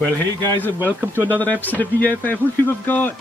Well, hey guys, and welcome to another episode of BFF. Look who we've got!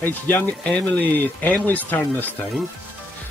It's young Emily. Emily's turn this time.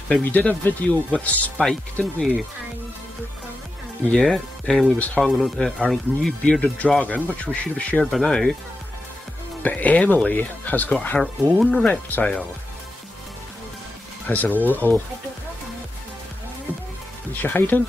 Now, we did a video with Spike, didn't we? And you would call me Annie. Yeah, Emily was hanging on to our new bearded dragon, which we should have shared by now. But Emily has got her own reptile. As a little. I don't know how Is she hiding?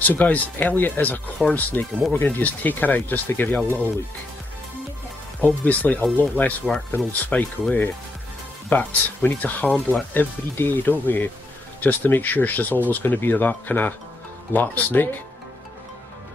So, guys, Elliot is a corn snake, and what we're going to do is take her out just to give you a little look. Obviously, a lot less work than old Spike away, but we need to handle her every day, don't we? Just to make sure she's always going to be that kind of lap snake.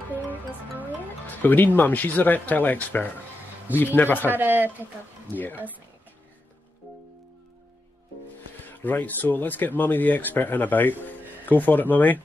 Where is Elliot? But we need Mum, she's a reptile expert. We've She never had. how to pick up Yeah. a. Right, so let's get Mummy the expert in about. Go for it, Mummy.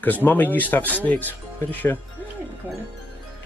Because Mama used to have snakes. Where is she?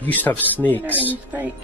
Used to have snakes. Spike.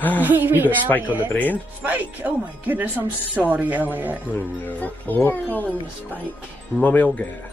Ah, you mean got Spike on the brain. Spike! Oh my goodness, I'm sorry, Elliot. Oh no. Oh, Call him the Spike. Mummy will get it.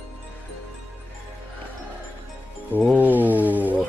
Oh.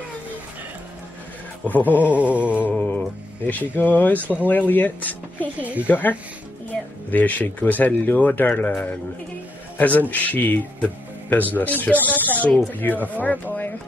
Oh. There she goes, little Elliot. You got her? Yep. There she goes. Hello, darling. Isn't she the business just don't know if so Elliot's a girl beautiful? Boy.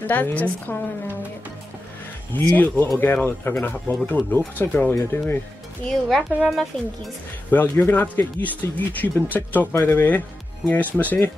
And Dad's just calling him Elliot. You little girl are gonna have. Well, we don't know if it's a girl yet, do we? You wrap it around my fingies. Well, you're gonna have to get used to YouTube and TikTok, by the way. Yes, Missy.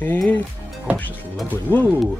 Eh? Oh, she's lovely. Whoa!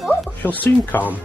Oh! She'll soon come.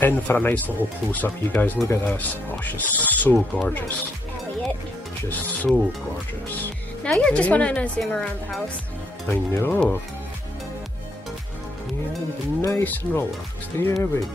In for a nice little close up, you guys. Look at this. Oh, she's so gorgeous. Elliot. She's so gorgeous. Now you're just wanting to zoom around the house. I know. Yeah, nice and relaxed. There we go.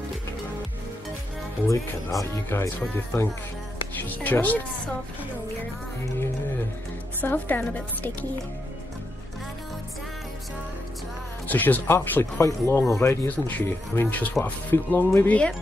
Look at that, you guys. What do you think? She's just. Elliot's soft and a weird. Yeah. Soft and a bit sticky. So she's actually quite long already, isn't she? I mean, she's what, a foot long maybe? Yep.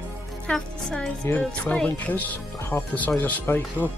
Half the size Yeah, of 12 Spike. inches. Half the size of Spike though.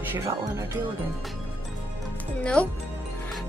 Is she rattling her tail again? Nope.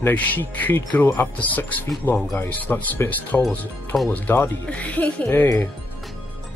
Now she could grow up to six feet long, guys. That's about as tall as tall as Daddy. hey,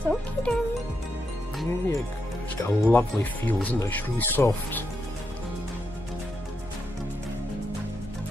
So cute, darling. yeah, she's got a lovely feel, isn't it? She's really soft.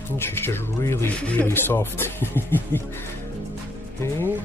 And she's just really, really soft. hey.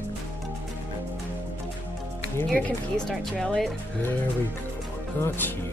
You're confused, aren't you, Elliot? There we go. That's you.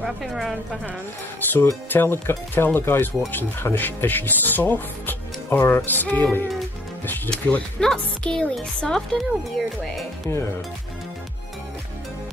Wrapping around my hand. So tell the tell the guys watching, Hannah, is she- is she soft or scaly? Hmm. Does she just feel like Not scaly, soft in a weird way. yeah?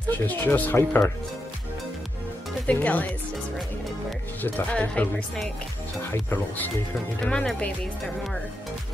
It's She's okay. just hyper. I think is just really hyper. She's just a A hyper, hyper snake. It's a hyper little snake, aren't you? And when darling? they're babies, they're more.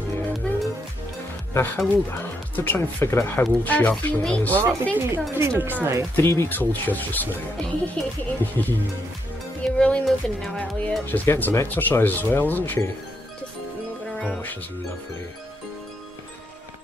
Yeah. Mm-hmm. Now how old? I have To try and figure out how old she A few actually weeks. is. Well, I that'll be think three, almost three a weeks month. now. Three weeks old she is just now. You're really moving now, Elliot. she's getting some exercise as well, isn't she? Just moving oh, around. Oh, she's lovely.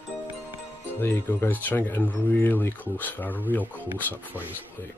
So there you go, guys. Try and get in really close for a real close up for you. Look.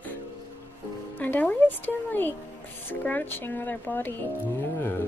And Elliot's doing like scrunching with her body. Yeah.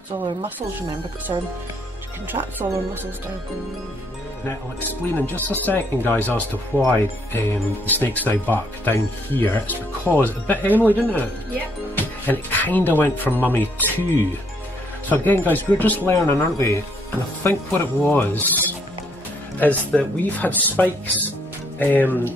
It's all her muscles, remember? Because her, she contracts all her muscles down there. Now I'll explain in just a second, guys, as to why um, the snake's now back down here. It's because a bit Emily, didn't it? Yep. And it kind of went from mummy to. So again, guys, we're just learning, aren't we? And I think what it was is that we've had spikes, um,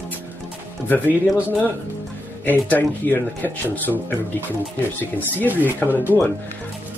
vivarium, isn't it? Uh, down here in the kitchen, so everybody can, you know, so you can see everybody coming and going.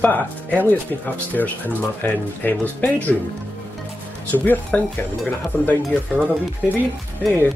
But Elliot's been upstairs in, my, in Emily's bedroom. So we're thinking we're going to have him down here for another week, maybe. Hey,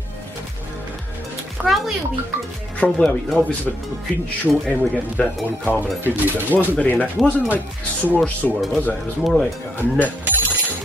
Probably a week or two. probably a week. Obviously, we, we couldn't show Emily getting bit on camera, could we? But it wasn't very. It wasn't like sore, sore, was it? It was more like a nip.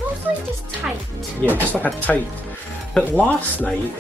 Mostly just tight. Yeah, just like a tight. But last night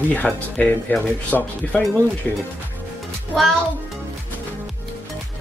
we had um, Elliot just absolutely fine, wasn't she? Well,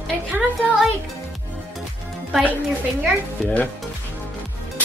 it kind of felt like biting your finger, Yeah,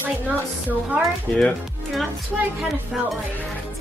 like not so hard. yeah. That's what it kind of felt like.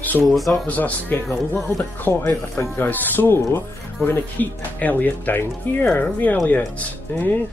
So that was us getting a little bit caught out, I think, guys. So we're going to keep Elliot down here, aren't we, Elliot? Eh?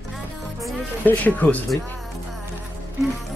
Here she goes, Lee.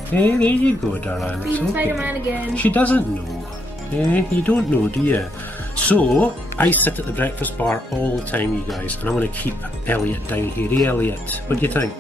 Hey, there you go, darling. It's Being okay. Spider-Man again. She doesn't know. Eh, you don't know, do you? So, I sit at the breakfast bar all the time, you guys, and I'm going to keep Elliot down here. Hey, Elliot, what do you think?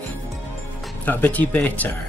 That bitty better?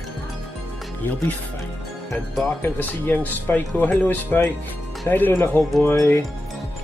You'll be fine. And back in to see young Spike. Oh, hello, Spike. Hello, little boy.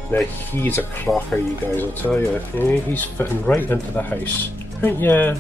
Now, he's a cracker, you guys, I'll tell you. Eh, he's fitting right into the house. Aren't you?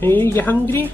Hey, you hungry?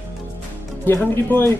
You hungry, boy?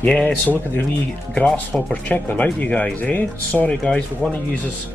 Yeah, so look at the wee grasshopper. Check them out, you guys, eh? Sorry, guys, but one of you is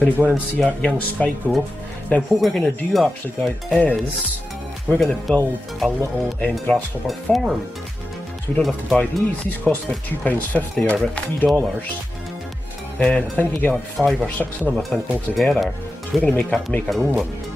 going to go in and see our young Spiko. Now, what we're going to do, actually, guys, is we're going to build a little um, grasshopper farm. So we don't have to buy these. These cost about £2.50 or about $3. And I think you get like five or six of them, I think, altogether. So we're going to make, a, make our own one.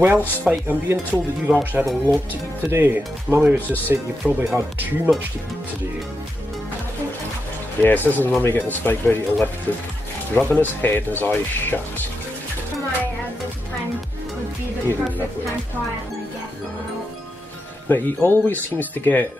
Well, Spike, I'm being told that you've actually had a lot to eat today. Mummy was just saying you probably had too much to eat today. Yes, this is Mummy getting Spike ready to lift it, rubbing his head and his eyes shut. My uh, this time would be the Even perfect time quietly get them out. Now, he always seems to get.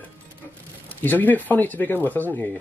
He's a wee bit funny to begin with, isn't he?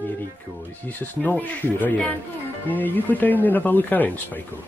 Here he goes. He's just not sure, are you? Yeah, you go down there and have a look around, Spiko.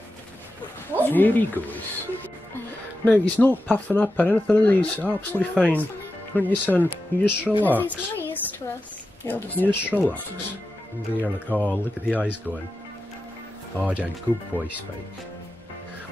There he goes. Now, he's not puffing up or anything, is? He's absolutely fine. Aren't you, son? You just He's relax. not used to us. He'll just You just relax. There, like, oh, look at the eyes going. Oh, yeah, good boy, Spike.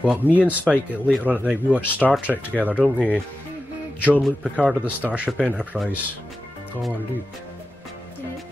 Well, me and Spike uh, later on at night, we watch Star Trek together, don't we? Jean-Luc Picard of the Starship Enterprise. Oh, Luke.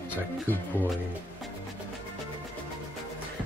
He's a good boy.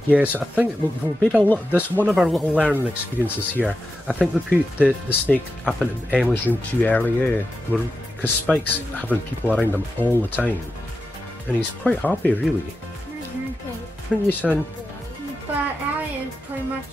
Yes, I think we- we've made a lot. This one of our little learning experiences here. I think we put the, the snake up in Emily's room too early, yeah. Because Spike's having people around him all the time, and he's quite happy, really. Aren't you, son? But Ali is pretty much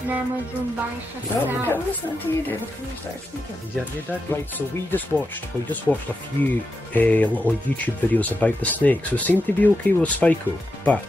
in Emma's room by Well, herself. I'm listening to you, David, before you start speaking. Is that your dad? Right, so we just watched we just watched a few uh, little YouTube videos about the snake. So it seemed to be okay with Spiko, but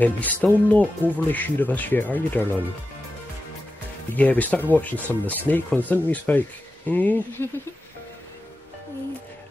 um, he's still not overly sure of us yet, are you, darling? But yeah, we started watching some of the snake ones, didn't we, Spike? Eh?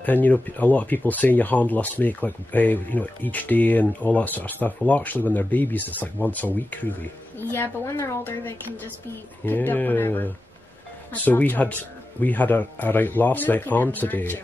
and you know, a lot of people saying you handle a snake like uh, you know each day and all that sort of stuff. Well, actually, when they're babies, it's like once a week, really. Yeah, but when they're older, they can just be picked up whenever. Yeah. So we had we had a, right last night and today.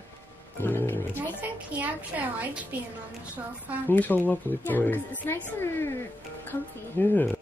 I think he actually likes being on the sofa. He's a lovely Yeah, boy. because it's nice and comfy. Yeah.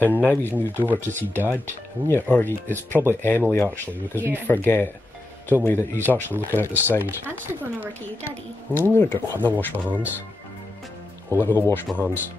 And now he's moved over to see Dad, haven't? Or he, it's probably Emily actually, because we forget, don't we, that he's actually looking out the side. I'm Actually, going over to you, Daddy. Oh, I don't- oh, I'm wash my hands. Well, let me go wash my hands.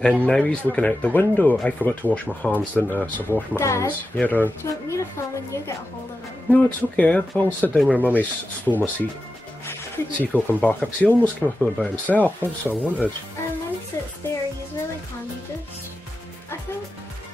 And now he's looking out the window. I forgot to wash my hands, didn't I? So I've washed my Dad? hands. Yeah, Ron. Do you want me to film and you get a hold of him? No, it's okay. I'll sit down where Mummy's stole my seat. See if he'll come back up. 'Cause he almost came up by himself. That's what I wanted. And when he sits there, he's really calm. He just, I feel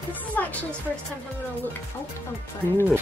this is actually his first time having a look out outside. Mm.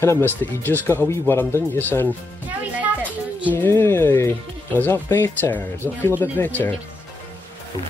And I missed it. You just got a wee worm, didn't you, son? Now he's like happy. Yay! Is that better? Does that feel a bit better?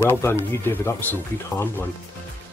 Well done, you, David. That was some good handling.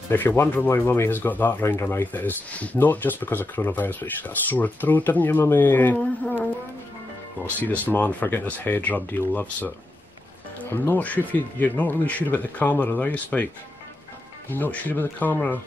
Now, if you're wondering why Mummy has got that round her mouth, it is not just because of coronavirus, but she's got a sore throat, didn't you, Mummy? Well, see this man for getting his head rubbed, he loves it. I'm not sure if you, you're not really sure about the camera, are you, Spike? You're not sure about the camera?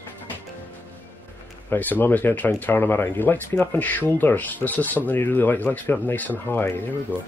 Right, so Mummy's going to try and turn him around. He likes being up on shoulders. This is something he really likes. He likes being up nice and high. There we go.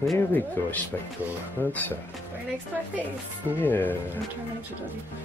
There we go, Spectre. That's it. Right next to my face. Yeah. I'm turning to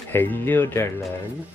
Hello, darling.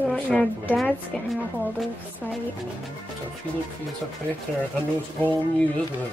So What's right now, happening? Dad's getting a hold of Spike. So if you look feels up better, I know it's all new, isn't it?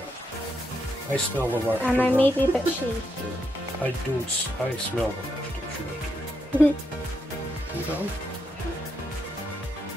I smell the work. And I may be a bit shaky. I don't. I smell the worst. I'm sure I do. you got 'em?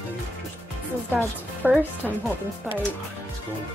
You just- This is Dad's first time holding Spike, It's ah, gone.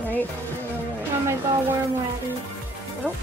right? Oh my god, worm ready. Oh.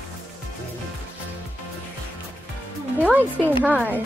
He likes being high.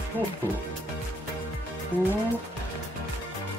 We're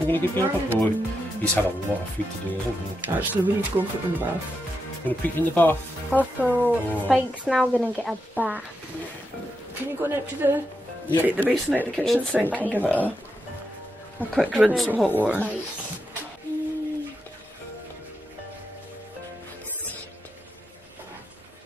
going to give you other boy. He's had a lot of food today, hasn't he? Actually, we need to go for the bath. Going to put you in the bath. Also, oh. Spike's now going to get a bath. Can you go out to the yep. take the basin out the kitchen it's sink and give it a, a quick rinse with hot water? Spike.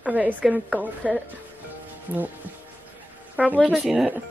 I bet he's gonna gulp it. Nope. Probably. Have you seen it? Yep.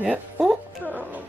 Yeah. Oh. oh.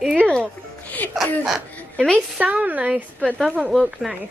Ew. it may sound nice, but it doesn't look nice.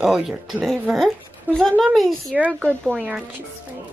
Oh, you're clever. Was that nummies? You're a good boy, aren't you, Spike?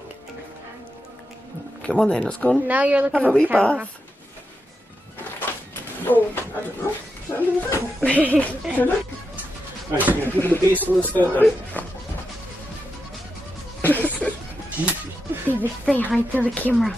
Come on then, let's go. Now you're looking Have a at the wee camera. bath. Oh, I don't know. Right, so you're doing the basement instead now. David, say hi to the camera.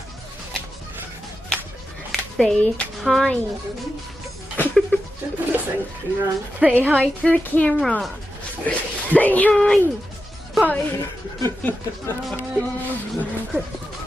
Say hi. Say hi to the camera. Say hi. Bye.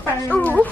oh.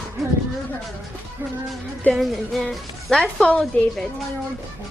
Let's follow David.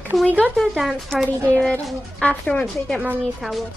Can we go to a dance party, David? After once we get mommy a towel.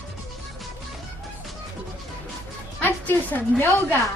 Let's do some yoga.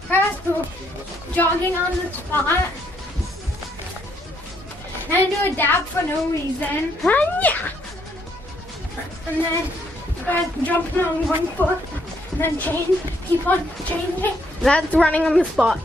First, we're jogging on the spot. Then do a dab for no reason. Hanya! And then start jumping on one foot. And then change. Keep on changing. That's running on the spot.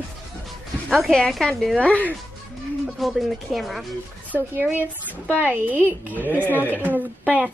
Okay, I can't do that. With holding the camera. So here we have Spike. He's now Yeah. getting his bath.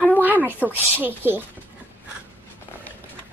And why am I so shaky?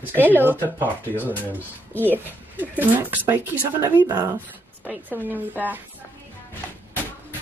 It's because you Hello. want a party, isn't it, Ems? Yes. Look, Spikey's having a wee bath. Spike's having a wee bath.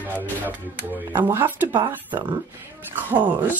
Nah, we boy. And we'll have to bath them because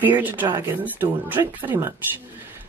bearded dragons don't drink very much.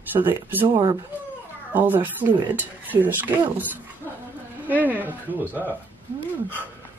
So they absorb all their fluid through their scales. Hmm. How cool is that? Hmm.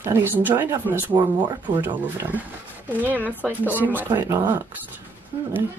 And he's enjoying having this warm water poured all over him. Yeah, it's like He the seems one quite relaxed. Don't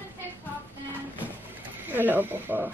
A little before.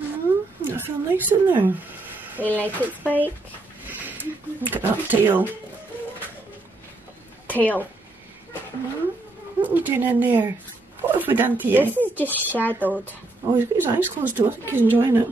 they? I feel nice in there. We like it, Spike. Look at that tail. Tail. What are you doing in there? What have we done to you? This is just shadowed. Oh, he's got his eyes closed too. I think he's enjoying it.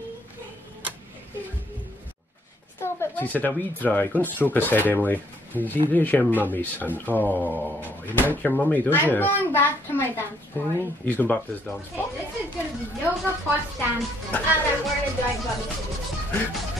Still She said, a wee dry. Go and stroke his head, Emily. You see, there's your mummy, son. Oh, you like your mummy, don't I'm you? going back to my dance party. Eh? He's going back to his dance party. This is going to be yoga plus dance. And I'm wearing a giant body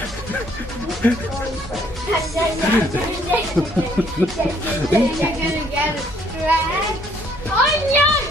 You're going to get a stretch. Onion!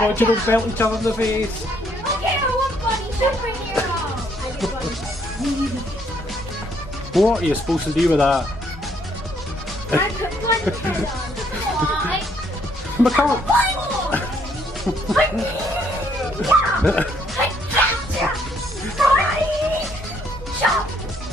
Oh, you don't belt each other in the face. Okay, I want superhero. What are you supposed to do with that? I put one head on. Why? McCall!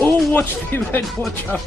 Oh, watch David, watch out.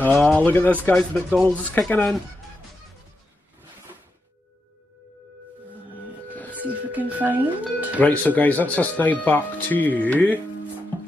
Oh, look at this, guys. The McDonald's is kicking in. Let's see if we can find. Right, so guys, that's us now back to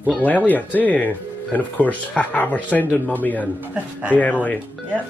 little Elliot, eh? And of course, haha, we're sending mummy in. hey, Emily. Yep.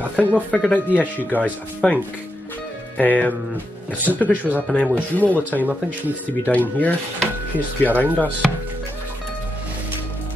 I think we've figured out the issue, guys. I think um, it's just because she was up in Emily's room all the time. I think she needs to be down here. She needs to be around us.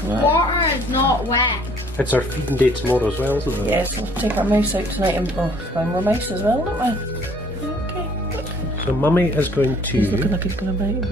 Water is not wet. It's our feeding day tomorrow as well, isn't it? Yes, we'll take our mouse out tonight and oh, find more mice as well, don't we? Okay. So mummy is going He's looking to. like he's gonna bite.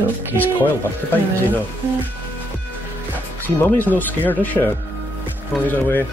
But... It's okay. He's coiled up to bite, does he not? See, mummy's no scared, is she? Oh, he's away.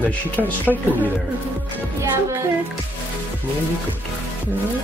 Now she tried striking you there. Yeah, but There you go. dear.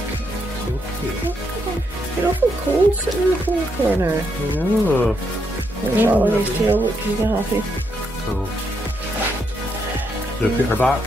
It's okay. You're awful cold sitting in the cold corner. Oh. There's Ollie's tail, look, she's happy. Should I put her back?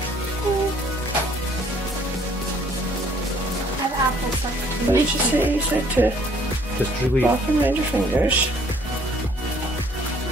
I have apple cider. What did you say? You said to Just really. bath around your fingers.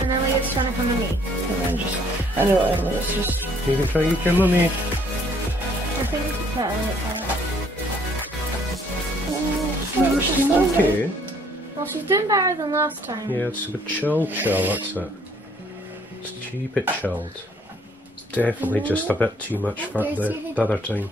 and then we just trying to come in me. And then just, I know, Emily, it's just, You can try and eat your mummy. I think it's better. No, she seems okay. Well, she's doing better than last time. Yeah, it's a bit chill, chill, that's it. Keep it chilled. It's definitely just a bit too much for the, the other time.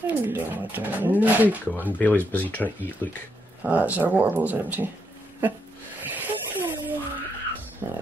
Hello, darling. There we go. And Bailey's busy trying to eat, look. Ah, it's our water bowl's empty. no,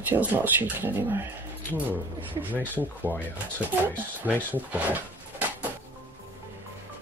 tail's not shaking anymore. Oh, nice and quiet. That's it, guys. Nice and quiet.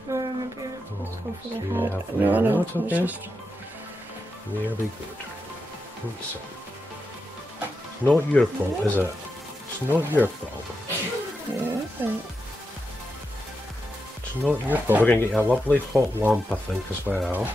Oh, yeah, No, I know. That's It's okay. just- There we go. That's it. It's not your fault, is it? It's not your fault. yeah. It's not your fault. We're going to get you a lovely hot lamp, I think, as well.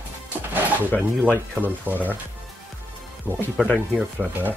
We've got a new light coming for her. We'll keep her down here for a bit.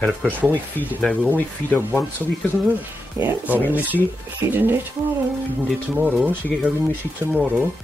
And of course, we only feed it now. We only feed her once a week, isn't it? Yeah, Well, we it's see. feeding day tomorrow. Feeding day tomorrow. So you get your wee Lucy tomorrow.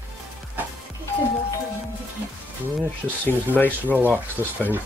Yeah, she just seems nice and relaxed this time.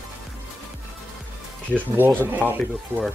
Just wasn't happy before.